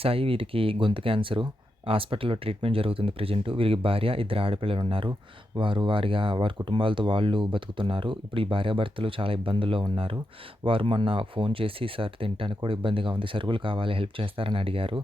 సాయి వీరికి గొంతు క్యాన్సరు. హాస్పిటల్లో ట్రీట్మెంట్ జరుగుతుంది ప్రజెంట్. వీరికి భార్య ఇద్దరు ఆడపిల్లలు ఉన్నారు. వారు వారిగా వారి కుటుంబాలతో వాళ్ళు బతుకుతున్నారు. ఇప్పుడు ఈ భార్యాభర్తలు చాలా ఇబ్బందుల్లో ఉన్నారు. వారు మొన్న ఫోన్ చేసి సార్ తినడానికి కూడా ఇబ్బందిగా ఉంది. సరుకులు కావాలి. హెల్ప్ చేస్తారని అడిగారు.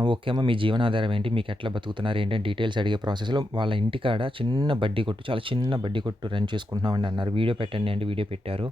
ఓకే అమ్మ మీ జీవనాధారం ఏంటి? మీకు ఎట్లా బతుకుతున్నారు? ఏంటి? డీటెయిల్స్ అడిగే ప్రాసెస్లో వాళ్ళ ఇంటికాడ చిన్న బడ్డీ కొట్టు చాలా చిన్న బడ్డీ కొట్టు రన్ చేసుకుంటున్నామండి అన్నారు. వీడియో పెట్టండి అంటే వీడియో పెట్టారు.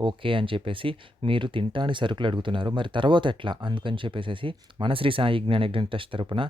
ఓకే అని చెప్పేసి మీరు తినడానికి సరుకులు అడుగుతున్నారు. మరి తర్వాత ఎట్లా? అందుకని చెప్పేసి మన శ్రీ సాయి జ్ఞాన గ్రంథ తరపున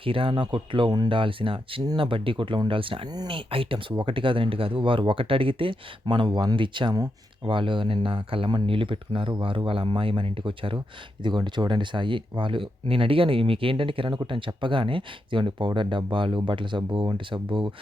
కిరాణా కొట్లో ఉండాల్సిన చిన్న బడ్డీ కొట్లో ఉండాల్సిన అన్ని ఐటమ్స్ ఒకటి కాదు రెండు కాదు వారు ఒకటి అడిగితే మనం వంద ఇచ్చాము. వాళ్ళు నిన్న కళ్ళమ్మని నీళ్ళు పెట్టుకున్నారు. వారు వాళ్ళ అమ్మాయి మన ఇంటికి వచ్చారు. ఇదిగోండి చూడండి సాయి. వాళ్ళు నేను అడిగాను మీకు ఏంటంటే కిరాణా కొట్టు? అని చెప్పగానే ఇదిగోండి పౌడర్ డబ్బాలు బట్టల సబ్బు ఒంటి సబ్బు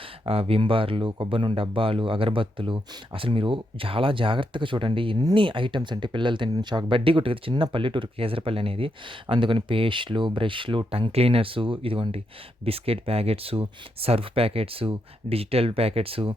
వింబార్లు కొబ్బరి నూనె డబ్బాలు అగరబత్తులు. అసలు మీరు చాలా జాగ్రత్తగా చూడండి. ఎన్ని ఐటమ్స్ అంటే పిల్లలు తింటున్న షాక్. బడ్డీ కొట్టు కదా చిన్న పల్లెటూరు కేసరపల్లి అనేది. అందుకని పేస్ట్లు బ్రష్లు టంగ్ క్లీనర్స్ ఇదిగోండి biscuit packets surf packets digital packets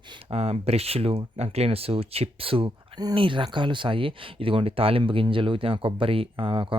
బ్రష్లు క్లీనర్స్ చిప్స్ అన్ని రకాలు సాయి. ఇదిగోండి తాలింపు గింజలు కొబ్బరి ఒక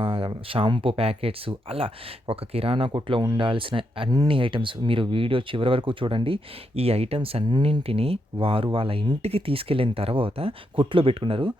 షాంపూ ప్యాకెట్స్ అలా ఒక కిరాణా కొట్లో ఉండాల్సిన అన్ని ఐటమ్స్. మీరు వీడియో చివరి వరకు చూడండి. ఈ ఐటమ్స్ అన్నింటినీ వారు వాళ్ళ ఇంటికి తీసుకెళ్ళిన తర్వాత కొట్లో పెట్టుకున్నారు.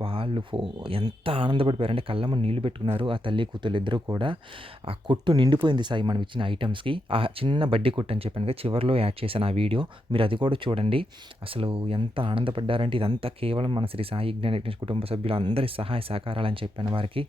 వాళ్ళు ఫో ఎంత ఆనందపడిపోయారంటే కళ్ళమ్మ నీళ్ళు పెట్టుకున్నారు ఆ తల్లి కూతురు ఇద్దరు కూడా. ఆ కొట్టు నిండిపోయింది సాయి మనం ఇచ్చిన ఐటమ్స్కి. ఆ చిన్న బడ్డీ కొట్టు అని చెప్పాను కదా చివరిలో యాడ్ చేశాను ఆ వీడియో. మీరు అది కూడా చూడండి. అసలు ఎంత ఆనందపడ్డారంటే ఇదంతా కేవలం మన శ్రీ సాయి జ్ఞాన కుటుంబ సభ్యులు అందరి సహాయ సహకారాలు అని చెప్పాను వారికి.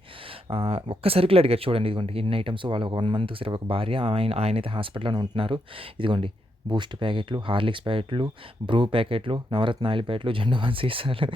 ఒక్క సరుకులు అడిగారు చూడండి ఇదిగోండి. ఇన్ని ఐటమ్స్ వాళ్ళు ఒక వన్ మంత్ సరే ఒక భార్య ఆయన ఆయన అయితే హాస్పిటల్లోనే ఉంటున్నారు. ఇదిగోండి. బూస్ట్ ప్యాకెట్లు హార్లిక్స్ ప్యాకెట్లు బ్రూ ప్యాకెట్లు నవరత్న ఆయిల్ ప్యాకెట్లు జెండోవన్ సీసాలు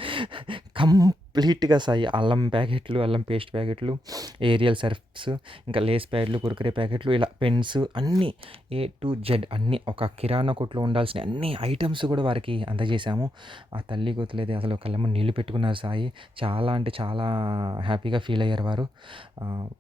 కంప్లీట్గా సాయి అల్లం ప్యాకెట్లు అల్లం పేస్ట్ ప్యాకెట్లు ఏరియల్ సర్ఫ్స్ ఇంకా లేస్ ప్యాకెట్లు కురకరే ప్యాకెట్లు ఇలా పెన్స్ అన్నీ ఏ టు జెడ్ అన్నీ ఒక కిరాణా కొట్లో ఉండాల్సిన అన్ని ఐటమ్స్ కూడా వారికి అందజేశాము. ఆ తల్లి గుర్తులేదు అసలు కళ్ళమ్మ నీళ్ళు పెట్టుకున్నారు సాయి. చాలా అంటే చాలా హ్యాపీగా ఫీల్ అయ్యారు వారు.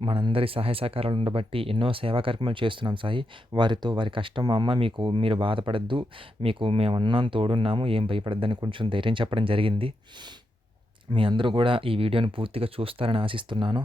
మనందరి సహాయ సహకారాలు ఉండబట్టి ఎన్నో సేవా కార్యక్రమాలు చేస్తున్నాం సాయి. వారితో వారి కష్టం అమ్మ మీకు మీరు బాధపడద్దు. మీకు మేము అన్నాం తోడున్నాము. ఏం భయపడద్దని కొంచెం ధైర్యం చెప్పడం జరిగింది. మీ అందరూ కూడా ఈ వీడియోని పూర్తిగా చూస్తారని ఆశిస్తున్నాను.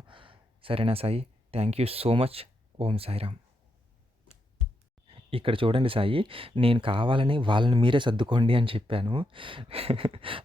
సరేనా Sai? Thank you so much Om Sairam. ఇక్కడ చూడండి సాయి నేను కావాలని వాళ్ళని మీరే సర్దుకోండి అని చెప్పాను.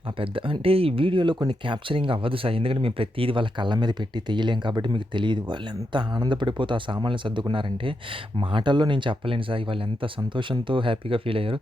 ఆ పెద్ద అంటే ఈ వీడియోలో కొన్ని క్యాప్చరింగ్ అవ్వదు సాయి ఎందుకంటే మేము ప్రతిదీ వాళ్ళ కళ్ళ మీద పెట్టి తెలియలేం కాబట్టి మీకు తెలియదు. వాళ్ళు ఎంత ఆనందపడిపోతూ ఆ సామాన్లు సర్దుకున్నారంటే మాటల్లో నేను చెప్పలేను సాయి. వాళ్ళు ఎంత సంతోషంతో హ్యాపీగా ఫీల్ అయ్యారు